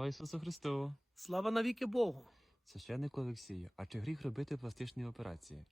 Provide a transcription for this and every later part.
Слава Ісусу Христу! Слава навіки Богу. Священнику Олексію, а чи гріх робити пластичні операції?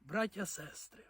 Браття, сестри,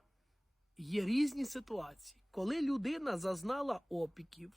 є різні ситуації, коли людина зазнала опіків,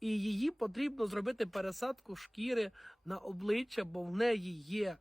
і її потрібно зробити пересадку шкіри на обличчя, бо в неї є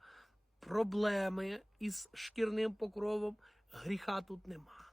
проблеми із шкірним покровом, гріха тут нема.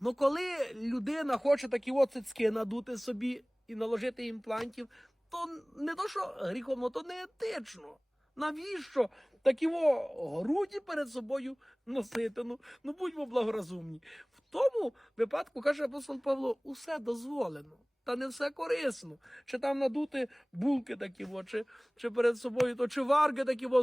Ну коли людина хоче такі от цицьки надути собі і наложити імплантів, то не то, що гріхом, то не етично. Навіщо такі груді перед собою носити? Ну, ну будьмо благоразумні. В тому випадку, каже апостол Павло, усе дозволено. Та не все корисно. Чи там надути булки такі, во, чи, чи перед собою, то чи варги такі во,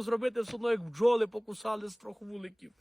зробити все одно, як бджоли покусали з трьох вуликів.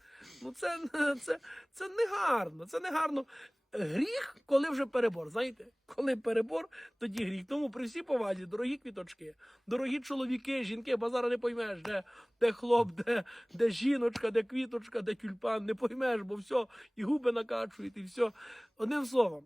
Ну це, це, це не гарно. Це не гарно. Гріх, коли вже перебор. Знаєте, коли перебор, тоді гріх. Тому при всій повазі, дорогі квіточки, дорогі чоловіки, жінки, базара не поймеш, де, де хлоп, де, де жіночка, де квіточка, де тюльпан, не поймеш, бо все, і губи накачують, і все. Одним словом,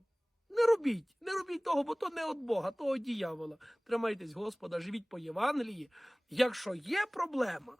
не робіть, не робіть того, бо то не від Бога, то від діявола. Тримайтесь Господа, живіть по Євангелії. Якщо є проблема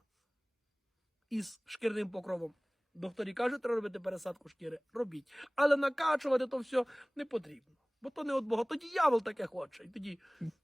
із шкірним покровом, докторі кажуть, треба робити пересадку шкіри, робіть. Але накачувати то все не потрібно. Бо то не від Бога, то диявол таке хоче. І тоді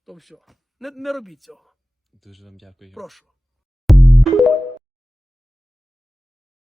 то все. Не, не робіть цього. Дуже вам дякую. Прошу.